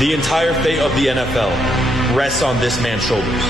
The entire fate of the NFL rests on this man's shoulders.